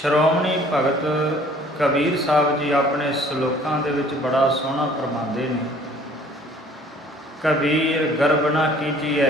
ਸ਼੍ਰੋਮਣੀ ਭਗਤ ਕਬੀਰ ਸਾਹਿਬ ਜੀ ਆਪਣੇ ਸ਼ਲੋਕਾਂ ਦੇ ਵਿੱਚ ਬੜਾ ਸੋਹਣਾ ਫਰਮਾਉਂਦੇ ਨੇ, ਕਬੀਰ ਗਰਬ ਨਾ ਕੀਜੀਐ,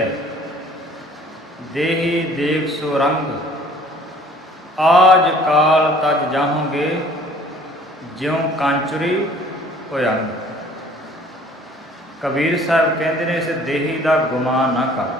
ਦੇਹੀ ਦੇਖ ਸੋ ਰੰਗ, ਆਜ ਕਾਲ ਤਜ ਜਾਹੋਗੇ, ਜਿਉ ਕਾਂਚੁਰੀ ਹੋਇੰਗ ਕਬੀਰ ਸਾਹਿਬ ਕਹਿੰਦੇ ਨੇ, ਇਸ ਦੇਹੀ ਦਾ ਗੁਮਾਨ ਨਾ ਕਰ,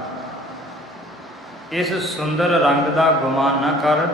ਇਸ ਸੁੰਦਰ ਰੰਗ ਦਾ ਗੁਮਾਨ ਨਾ ਕਰ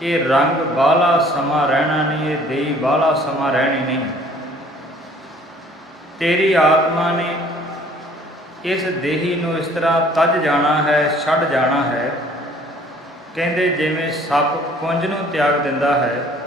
ਇਹ ਰੰਗ ਬਾਲਾ ਸਮਾਂ ਰਹਿਣਾ ਨਹੀਂ, ਇਹ ਦੇਹੀ ਬਾਲਾ ਸਮਾਂ ਰਹਿਣੀ ਨਹੀਂ। ਤੇਰੀ ਆਤਮਾ ਨੇ ਇਸ ਦੇਹੀ ਨੂੰ ਇਸ ਤਰ੍ਹਾਂ ਤਜ ਜਾਣਾ ਹੈ, ਛੱਡ ਜਾਣਾ ਹੈ। ਕਹਿੰਦੇ ਜਿਵੇਂ ਸੱਪ ਪੁੰਜ ਨੂੰ ਤਿਆਗ ਦਿੰਦਾ ਹੈ,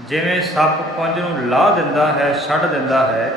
ਜਿਵੇਂ ਸੱਪ ਪੁੰਜ ਨੂੰ ਲਾਹ ਦਿੰਦਾ ਹੈ, ਛੱਡ ਦਿੰਦਾ ਹੈ।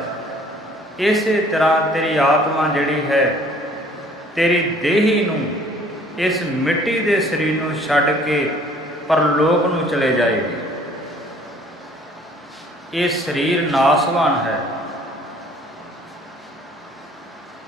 ਇਸੇ ਤਰ੍ਹਾਂ ਤੇਰੀ ਆਤਮਾ ਜਿਹੜੀ ਹੈ, ਤੇਰੀ ਦੇਹੀ ਨੂੰ ਇਸ ਮਿੱਟੀ ਦੇ ਸਰੀਰ ਨੂੰ ਛੱਡ ਕੇ ਪਰਲੋਕ ਨੂੰ ਚਲੇ ਜਾਏਗੀ। ਇਹ ਸਰੀਰ ਨਾਸਵਾਨ ਹੈ।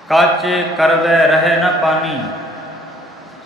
ਕਾਚੇ ਕਰਵੈ ਰਹਿ ਨਾ ਪਾਣੀ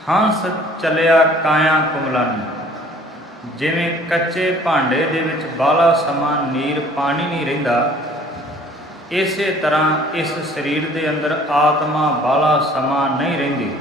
ਹੰਸ ਚਲਿਆ ਕਾਇਆ ਕੁਮਲਾਨੀ। ਜਿਵੇਂ ਕੱਚੇ ਭਾਂਡੇ ਦੇ ਵਿੱਚ ਬਾਲਾ ਸਮਾਂ ਨੀਰ ਪਾਣੀ ਨਹੀਂ ਰਹਿੰਦਾ, ਇਸੇ ਤਰ੍ਹਾਂ ਇਸ ਸਰੀਰ ਦੇ ਅੰਦਰ ਆਤਮਾ ਬਾਲਾ ਸਮਾਂ ਨਹੀਂ ਰਹਿੰਦੀ।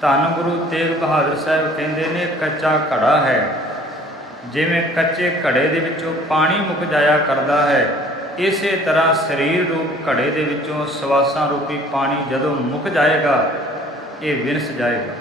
ਧੰਨ ਗੁਰੂ ਤੇਗ ਬਹਾਦਰ ਸਾਹਿਬ ਕਹਿੰਦੇ ਨੇ, ਕੱਚਾ ਘੜਾ ਹੈ। ਜਿਵੇਂ ਕੱਚੇ ਘੜੇ ਦੇ ਵਿੱਚੋਂ ਪਾਣੀ ਮੁੱਕ ਜਾਇਆ ਕਰਦਾ ਹੈ, ਇਸੇ ਤਰ੍ਹਾਂ ਸਰੀਰ ਰੂਪ ਘੜੇ ਦੇ ਵਿੱਚੋਂ ਸਵਾਸਾਂ ਰੂਪੀ ਪਾਣੀ ਜਦੋਂ ਮੁੱਕ ਜਾਏਗਾ, ਇਹ ਵਿਰਸ ਜਾਏਗਾ।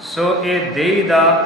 ਸੋ ਇਹ ਦੇਹੀ ਦਾ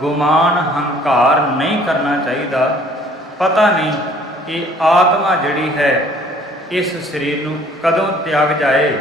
ਗੁਮਾਨ ਹੰਕਾਰ ਨਹੀਂ ਕਰਨਾ ਚਾਹੀਦਾ। ਪਤਾ ਨਹੀਂ ਕਿ ਆਤਮਾ ਜਿਹੜੀ ਹੈ, ਇਸ ਸਰੀਰ ਨੂੰ ਕਦੋਂ ਤਿਆਗ ਜਾਏ।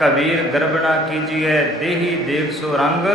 ਕਬੀਰ ਗਰਬਣਾ ਕੀਜੀਏ ਦੇਹੀ ਦੇਖ ਸੋ ਰੰਗ।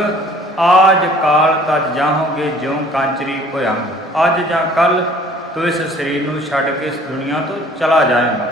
ਆਜ ਕਾਲ ਤਜ ਜਾਹੋਗੇ ਜਿਉ ਕਾਂਚਰੀ ਭੁਯੰਗ। ਅੱਜ ਜਾਂ ਕੱਲ ਤੂੰ ਇਸ ਸਰੀਰ ਨੂੰ ਛੱਡ ਕੇ ਇਸ ਦੁਨੀਆ ਤੋਂ ਚਲਾ ਜਾਏਗਾ।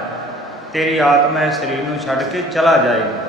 ਤੇਰੀ ਆਤਮਾ ਇਸ ਸਰੀਰ ਨੂੰ ਛੱਡ ਕੇ ਚਲਾ ਜਾਏਗੀ।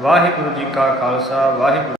ਵਾਹਿਗੁਰੂ ਜੀ ਕਾ ਖਾਲਸਾ, ਵਾਹਿਗੁਰੂ